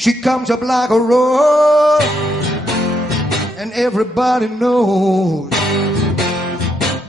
She comes up like a roar, and everybody knows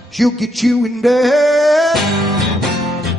she'll get you in there.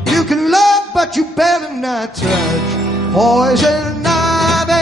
You can love, but you better not touch poison ivy.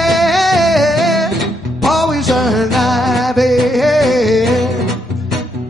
Poison ivy.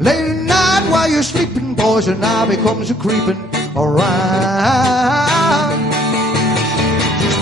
Late at night while you're sleeping, poison ivy comes a creeping around.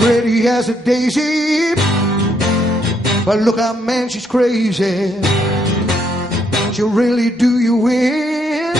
Pretty as a daisy, but look out, man, she's crazy. She'll really do you in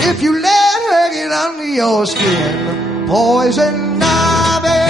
if you let her get under your skin. Poison ivy,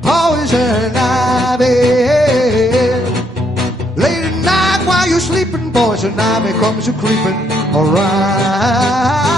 poison ivy. Late at night while you're sleeping, poison ivy comes a creeping around.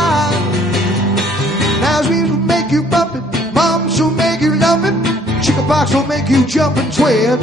Chickenpox will make you jump and twitch.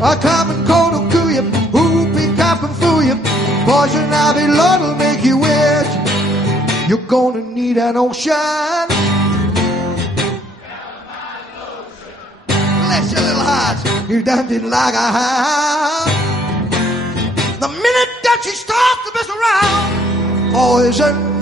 A common cold will kill you, whooping cough can fool you, poison ivy Lord will make you itch. You're gonna need an ocean. Bless your little hearts, you dancing like a hound. The minute that she starts to mess around, poison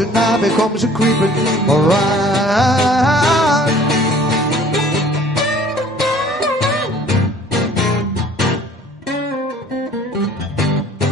sleeping, poison ivy comes a creeping around.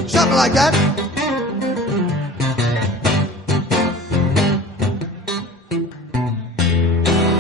Something like that.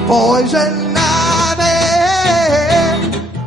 Poison ivy,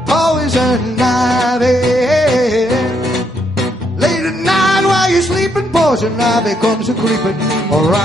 poison ivy. While you're sleeping, poison ivy comes a creeping around.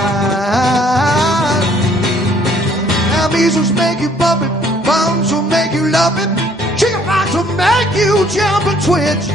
Now measles make you bump it, bumps will make you love it, chickenpox will make you jump and twitch.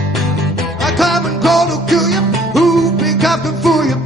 A common cold will kill you, whooping cough can fool you,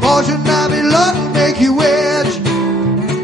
poison ivy love will make you itch.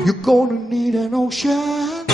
You're gonna need an ocean.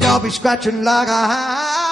You'll be scratching like a hound.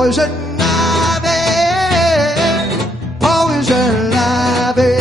Poison ivy, poison ivy.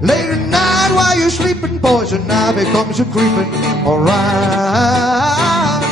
Late at night while you're sleeping, poison ivy comes a creeping around.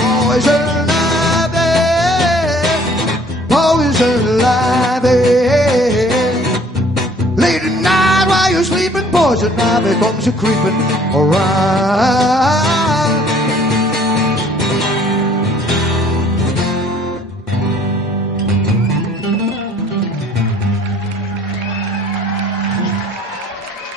Poison ivy, poison ivy. Late at night while you're sleeping, poison ivy comes a creeping around.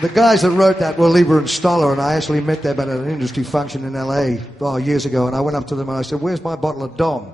The guys that wrote that were Leiber and Stoller, and I actually met them at an industry function in LA oh, years ago. And I went up to them and I said, "Where's my bottle of Dom?"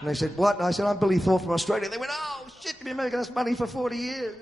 And they said, "What?" And I said, "I'm Billy Thorpe from Australia." They went, "Oh shit, you've been making us money for 40 years."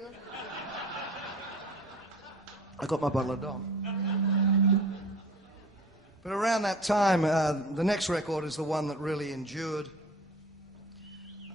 I got my bottle of Dom. But around that time, uh, the next record is the one that really endured.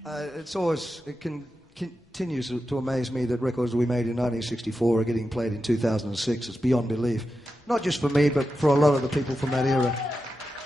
Uh, it's always it can, continues to amaze me that records we made in 1964 are getting played in 2006. It's beyond belief. Not just for me, but for a lot of the people from that era.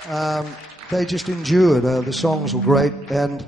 Um, they just endured. Uh, the songs were great, and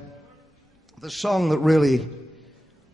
the song that really,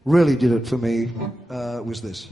really did it for me uh, was this.